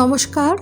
নমস্কার।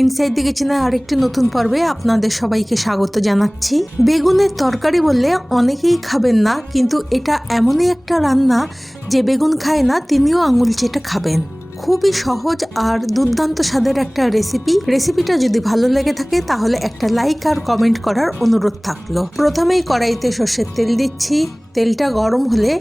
ইনসাইড দি কিচেনের আরেকটি নতুন পর্বে আপনাদের সবাইকে স্বাগত জানাচ্ছি। বেগুনের তরকারি বললে অনেকেই খাবেন না, কিন্তু এটা এমনই একটা রান্না যে বেগুন খায় না, তিনিও আঙুল চেটে খাবেন। খুবই সহজ আর দুর্দান্ত স্বাদের একটা রেসিপি রেসিপিটা যদি ভালো লেগে থাকে, তাহলে একটা লাইক আর কমেন্ট করার অনুরোধ থাকল। প্রথমেই কড়াইতে সর্ষের তেল দিচ্ছি। তেলটা গরম হলে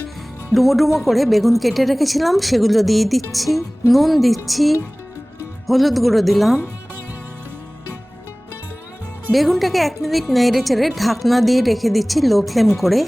ডুমো ডুমো করে বেগুন কেটে রেখেছিলাম, সেগুলো দিয়ে দিচ্ছি। নুন দিচ্ছি। হলুদ গুঁড়ো দিলাম। বেগুনটাকে এক মিনিট নেড়ে চেড়ে ঢাকনা দিয়ে রেখে দিচ্ছি লো ফ্লেম করে।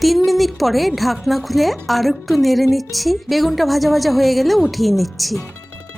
তিন মিনিট পরে ঢাকনা খুলে আর একটু নেড়ে নিচ্ছি। বেগুনটা ভাজা ভাজা হয়ে গেলে উঠিয়ে নিচ্ছি।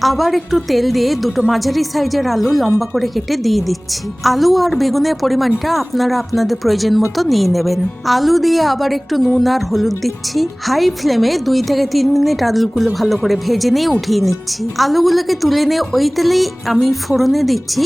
আবার একটু তেল দিয়ে দুটো মাঝারি সাইজের আলু লম্বা করে কেটে দিয়ে দিচ্ছি। আলু আর বেগুনের পরিমাণটা আপনারা আপনাদের প্রয়োজন মতো নিয়ে নেবেন। আলু দিয়ে আবার একটু নুন আর হলুদ দিচ্ছি। হাই ফ্লেমে দুই থেকে তিন মিনিট আলুগুলো ভালো করে ভেজে নিয়ে উঠিয়ে নিচ্ছি। আলুগুলোকে তুলে নিয়ে ওই তেলেই আমি ফোড়নে দিচ্ছি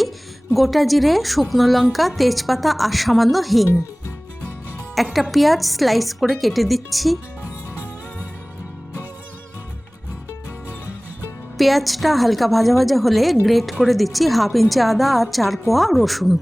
গোটা জিরে, শুকনো লঙ্কা, তেজপাতা আর সামান্য হিং। একটা পেঁয়াজ স্লাইস করে কেটে দিচ্ছি। পেঁয়াজটা হালকা ভাজা ভাজা হলে গ্রেট করে দিচ্ছি হাফ ইঞ্চি আদা আর চার কোয়া রসুন।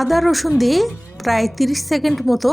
আদা রসুন দিয়ে প্রায় তিরিশ সেকেন্ড মতো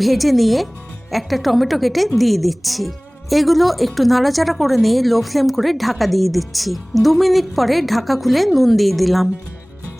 ভেজে নিয়ে একটা টমেটো কেটে দিয়ে দিচ্ছি। এগুলো একটু নাড়াচাড়া করে নিয়ে লো ফ্লেম করে ঢাকা দিয়ে দিচ্ছি। দু মিনিট পরে ঢাকা খুলে নুন দিয়ে দিলাম।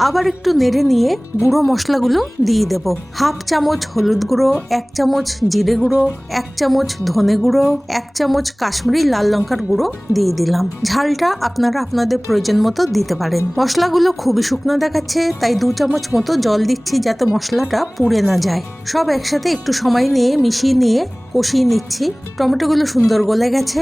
আবার একটু নেড়ে নিয়ে গুঁড়ো মশলাগুলো দিয়ে দেব। হাফ চামচ হলুদ গুঁড়ো, এক চামচ জিরে গুঁড়ো, এক চামচ ধনে গুঁড়ো, এক চামচ কাশ্মীরি লাল লঙ্কার গুঁড়ো দিয়ে দিলাম। ঝালটা আপনারা আপনাদের প্রয়োজন মতো দিতে পারেন। মশলাগুলো খুবই শুকনো দেখাচ্ছে, তাই দু চামচ মতো জল দিচ্ছি যাতে মশলাটা পুড়ে না যায়। সব একসাথে একটু সময় নিয়ে মিশিয়ে নিয়ে কষিয়ে নিচ্ছি। টমেটোগুলো সুন্দর গলে গেছে,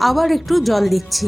আবার একটু জল দিচ্ছি।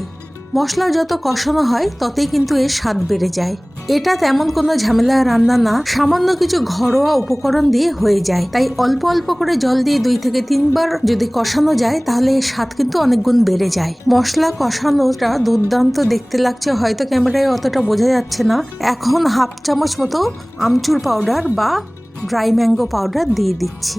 মশলা যত কষানো হয়, ততই কিন্তু এর স্বাদ বেড়ে যায়। এটা তেমন কোনো ঝামেলা রান্না না, সামান্য কিছু ঘরোয়া উপকরণ দিয়ে হয়ে যায়। তাই অল্প অল্প করে জল দিয়ে দুই থেকে তিনবার যদি কষানো যায়, তাহলে স্বাদ কিন্তু অনেক গুণ বেড়ে যায়। মশলা কষানোটা দুর্দান্ত, দেখতে লাগছে। হয়তো ক্যামেরায় অতটা বোঝা যাচ্ছে না। এখন হাফ চামচ মতো আমচুর পাউডার বা ড্রাই ম্যাঙ্গো পাউডার দিয়ে দিচ্ছি।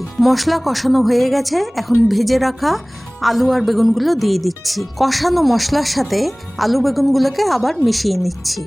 মশলা কষানো হয়ে গেছে। এখন ভেজে রাখা আলু আর বেগুনগুলো দিয়ে দিচ্ছি। কষানো মশলার সাথে আলু বেগুনগুলোকে আবার মিশিয়ে নিচ্ছি।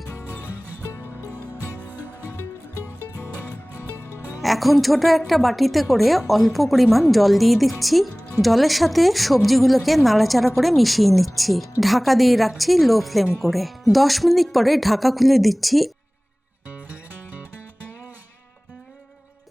এখন ছোট একটা বাটিতে করে অল্প পরিমাণ জল দিয়ে দিচ্ছি। জলের সাথে সবজিগুলোকে নাড়াচাড়া করে মিশিয়ে নিচ্ছি। ঢাকা দিয়ে রাখছি লো ফ্লেম করে। দশ মিনিট পরে ঢাকা খুলে দিচ্ছি।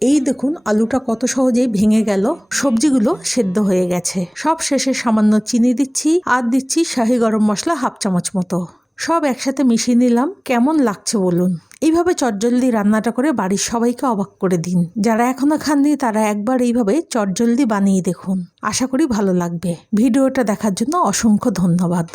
এই দেখুন আলুটা কত সহজেই ভেঙে গেল। সবজিগুলো সেদ্ধ হয়ে গেছে। সব শেষে সামান্য চিনি দিচ্ছি আর দিচ্ছি শাহি গরম মশলা হাফ চামচ মতো। সব একসাথে মিশিয়ে নিলাম। কেমন লাগছে বলুন? এইভাবে চটজলদি রান্নাটা করে বাড়ির সবাইকে অবাক করে দিন। যারা এখনও খাননি, তারা একবার এইভাবে চটজলদি বানিয়ে দেখুন। আশা করি ভালো লাগবে। ভিডিওটা দেখার জন্য অসংখ্য ধন্যবাদ।